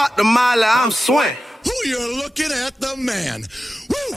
Pop the molly, I'm swing. Who you're looking at the man. Woo!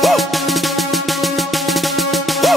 Woo! Woo!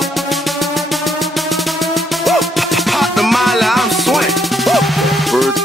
Woo! Pop the molly, I'm swing. Woo! bird,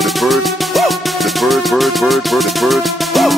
the bird, Woo! the bird, bird, bird, bird, the bird, Woo!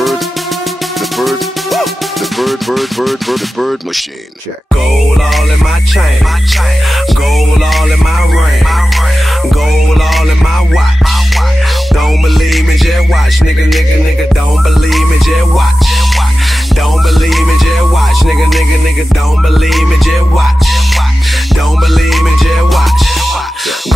bird, the bird, Woo! the bird, bird, bird, bird, the bird machine. Check. Gold all in my chain. My chain.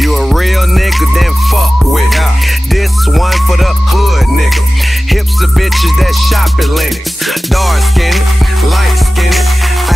You a real nigga, then fuck with it. This one for the hood, nigga. Hips of bitches that shop at Lenox. Dark skinned, light skinned,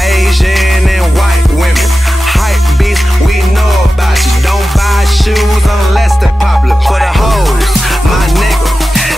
Asian and white women. Hype beats, we know about you. Don't buy shoes unless they're popular. For the hoes, my nigga.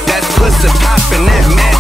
That's pussy poppin', that Magic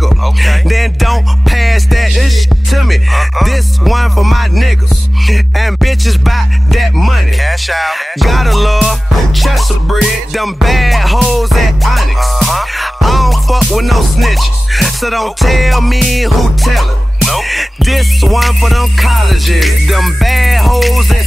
nigga. Okay. Then don't pass that shit to me. This one for my niggas. And bitches buy that money. Cash out. Gotta love Chester bread, them bad hoes at Onyx. Uh-huh. I don't fuck with no snitches, so don't tell me who tellin'. Nope. This one for them colleges, them bad hoes at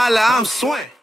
holla, I'm swing.